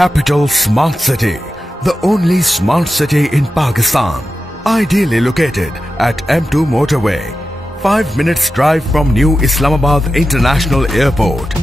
Capital Smart City, the only smart city in Pakistan. Ideally located at M2 Motorway, 5 minutes drive from New Islamabad International Airport.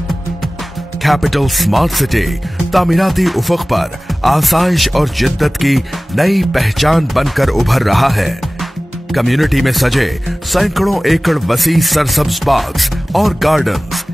Capital Smart City तामीराती उफक पर आसाइश और जिद्दत की नई पहचान बनकर उभर रहा है कम्युनिटी में सजे सैकड़ों एकड़ वसी सरसब्ज पार्क्स और गार्डन्स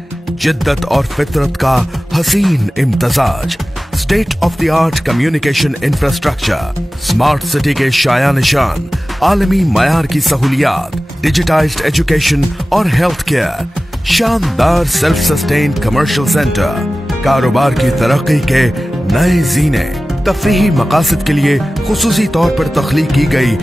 जिद्दत और फितरत का हसीन इम्तजाज state of the art communication infrastructure Smart City के शाया निशान आलमी मैार की सहूलियात डिजिटाइज्ड एजुकेशन और हेल्थ केयर शानदार सेल्फ सस्टेन कमर्शियल सेंटर कारोबार की तरक्की के नए जीने तफरी मकासद के लिए खसूसी तौर पर तख्लीक की गई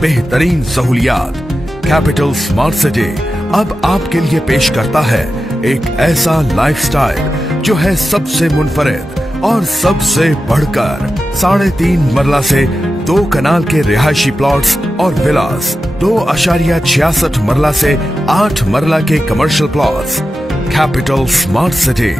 बेहतरीन सहूलियात कैपिटल स्मार्ट सिटी अब आपके लिए पेश करता है एक ऐसा लाइफस्टाइल जो है सबसे मुनफरद और सबसे बढ़कर साढ़े तीन मरला से दो कनाल के रिहायशी प्लॉट्स और विलास, दो अशारिया छियासठ मरला से आठ मरला के commercial plots Capital Smart City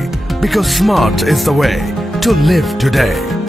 because smart is the way to live today